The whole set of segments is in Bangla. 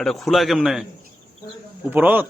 এটা খোলা কেমনে? উপরত?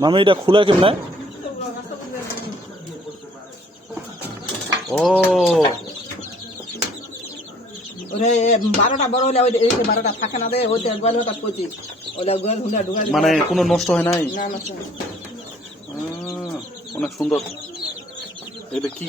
মামি এটা খোলা কেমনে? ও। মানে কোনো নষ্ট হয় নাই? অনেক সুন্দর। এটা কি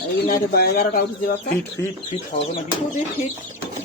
এগারোটা ফিট ফিট ফিট হবে নাকি? ফিট।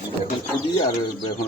এখন আর এখন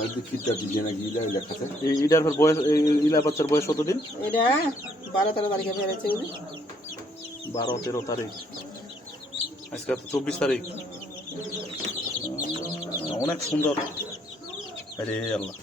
লেখাতে? এটার বয়স ইলা বাচ্চার বয়স কতদিন? এটা বারো তেরো তারিখে বেড়েছে বারো তেরো তারিখ। আজকে তো চব্বিশ তারিখ। অনেক সুন্দর। আরে আল্লাহ।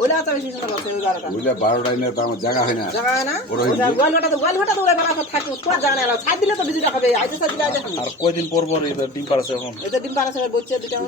ওইটা তো বেশি সুন্দর আছে ওই বারোটা। ওইলা বারোটায় না তো আমার জায়গা হয় না। জায়গা হয় না? বড় ওইটা হয়েছে। গোয়াল হটা তো তো ওরা বানা থাকে তোমার জায়গা নেই। ছাদ দিলে তো বিজুটা হবে আইতে ছাদ দিলে আর কয়দিন পর পর এটা ডিম পাড়াছে এখন? এটা ডিম পাড়া সবাই বলছে দুটা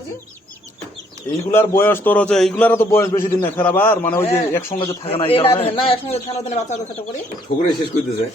এইগুলার বয়স তোর হচ্ছে এইগুলার তো বয়স বেশি দিন না ফেরাবার মানে ওই যে একসঙ্গে যে থাকে না এই কারণে? না একসঙ্গে থানা দিনে বাচ্চাদের ছোট করি। ঠোকরে শেষ করতেছে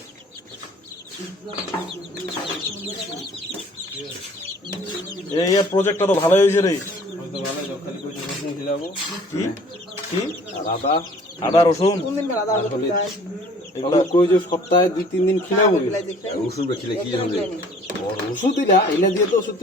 এই প্রজেক্টটা তো ভালোই হয়েছে রে। কি? কি? দাদা আদা রসুন। কোন দিন করতে কই যে সপ্তাহে দুই তিন দিন খেলে কি ওষুধ দিলা? এলা দিয়ে তো ওষুধ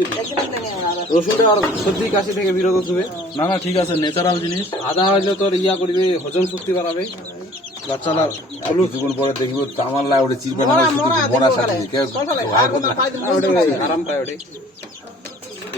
রসুনটা আর সর্দি কাশি থেকে বিরত হবে না না ঠিক আছে ন্যাচারাল জিনিস। আদা হইলে তোর ইয়া করবে হজম শক্তি বাড়াবে। বাচ্চারা কিছুক্ষণ পরে দেখব তামার লাই ওটা চিরবে না বড়া সাথে। আরাম পায় ওটা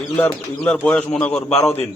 এগুলার এগুলার বয়স মনে কর বারো দিন।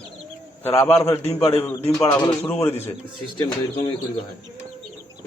ফের আবার ফের ডিম পাড়ে ডিম পাড়া ফেলে শুরু করে দিছে। সিস্টেম তো এরকমই করবে হয়।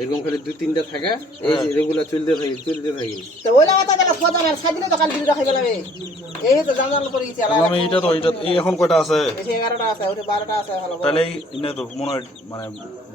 এরকম করে দুই তিনটা থাকে এই যে রেগুলার চলতে থাকে চলতে থাকে। তো ওইলা মাথা গেল সোজা মার সাত দিনে তো কাল এই তো করে গেছি আমি এটা তো এটা এই এখন কয়টা আছে? এসে এগারোটা আছে ওটা বারোটা আছে ভালো তাহলে এই ইনে তো মনে হয় মানে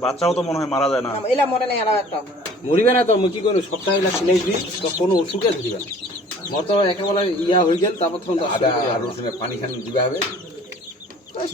বাচ্চাও তো মনে হয় মারা যায় না। এলা মরে নেই আলাদা একটা। মরিবে না তো আমি কি করব? সপ্তাহে খিলাই দিই তো কোনো অসুখে ধরিবে না। মর একেবারে ইয়া হয়ে গেল তারপর তখন তো আর পানি খান দিবে হবে।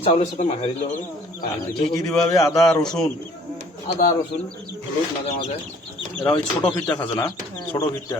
চাউলের সাথে মাখা দিলে হবে। কি কি দিবা? আদা রসুন? আদা রসুন হলুদ মাঝে মাঝে। এরা ওই ছোট ফিটটা খাচ্ছে না? ছোট ফিটটা।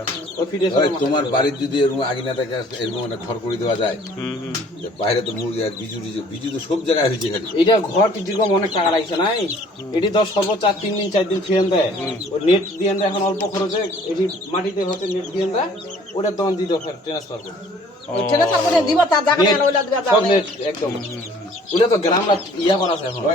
ওই তোমার বাড়ির যদি এরকম আগে থাকে এরকম একটা ঘর করে দেওয়া যায় হুম হুম। যে বাইরে তো মুরগি আর বিজু টিজু বিজু তো সব জায়গায় হয়েছে খালি। এটা ঘর দীর্ঘ অনেক টাকা লাগছে নাই? এটি ধর সর্বোচ্চ আর তিন দিন চার দিন ফিরে দেয়। ওই নেট দিয়ে দেয় এখন অল্প খরচে এটি মাটিতে হতে নেট দিয়ে দেয় ওটা তখন দিয়ে দেয় ট্রান্সফার করে। ছেলে তারপরে দিব তার জায়গা নেই ওইলা দিবা সব নেট একদম। ওটা তো গ্রাম ইয়া করা আছে এখন। ওই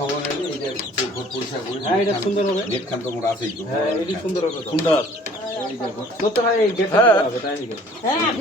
হবে না এইটা পরিষ্কার করে হ্যাঁ এটা সুন্দর হবে। নেট খান তো মোটা আছেই হ্যাঁ হ্যাঁ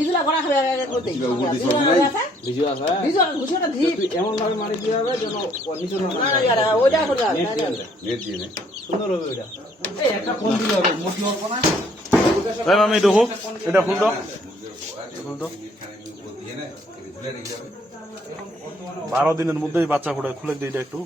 তুই এমন ভাবে মারি দিয়ে হবে? যেন। সুন্দর হবে ওইটা। একটা ফোন দিলে হবে মোটি হবে না? তাই দেখো এটা ফুল দাও। এখানে উপর দিয়ে নে, একে ঝুলে রেখে যাবে। বারো দিনের মধ্যেই বাচ্চা ফুটে খুলে দিই একটু।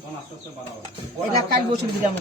এটা কাল বসে দিলাম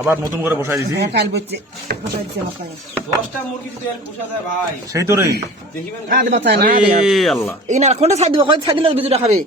আবার নতুন করে বসাই দিছি। হ্যাঁ কাল বসছে বসে দিচ্ছে আমার কাছে। দশটা মুরগি যদি আর পোষা যায় ভাই। সেই তো রে। দেখিবেন হ্যাঁ দিবা না এই আল্লাহ। এই না কোনটা ছাই দিব? কোন ছাই দিলে বিজুটা খাবে?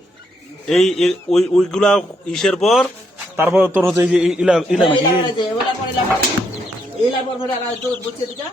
এই ওই ওইগুলা ইসের পর তারপর তোর হচ্ছে এই যে ইলা ইলা নাকি? ওইটা পরে এইলা পর পরে লাগা তো দিটা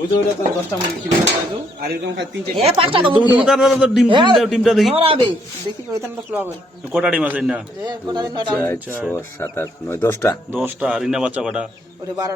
ওই তো ওইটা তো দশটা মুরগি কিনে খাইতো আর এরকম খাই তিন চারটা। এ পাঁচটা তো মুরগি। তুমি তার তার- তার ডিম ডিমটা ডিমটা দেখি। নড়াবে। দেখি ওইখানে তো ফ্লো হবে। কটা ডিম আছে না এ কোটা দিন নয়টা চার, ছয়, সাত, আট, নয়, দশটা। দশটা আর ইন্না বাচ্চা কটা?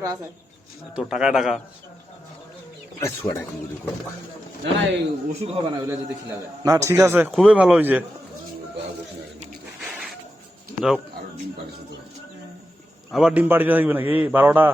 আছে। তো টাকায় টাকা। আর ছয়টা কি করে না না এই হবে না ওইটা যদি খিলাবে। না ঠিক আছে খুবই ভালো হয়েছে। যাও। ডিম। আবার ডিম পাড়িতে থাকবে নাকি? বারোটা?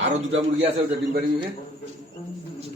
আরও দুটা মুরগি আছে ওটা ডিম পাড়িবে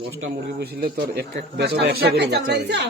দশটা মুরগি বসিলে তোর এক এক বেচরে একশো করে বাচ্চা।